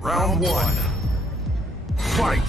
Round one. Fight!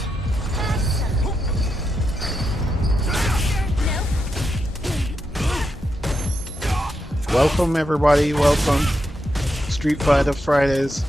Welcome everybody, welcome. Street Fighter Fridays.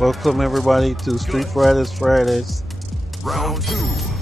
Welcome everybody to Street Fighters Fridays. Round two.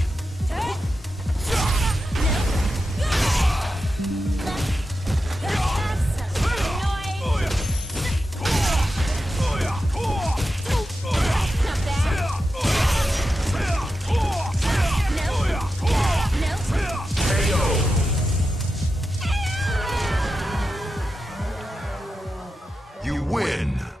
win.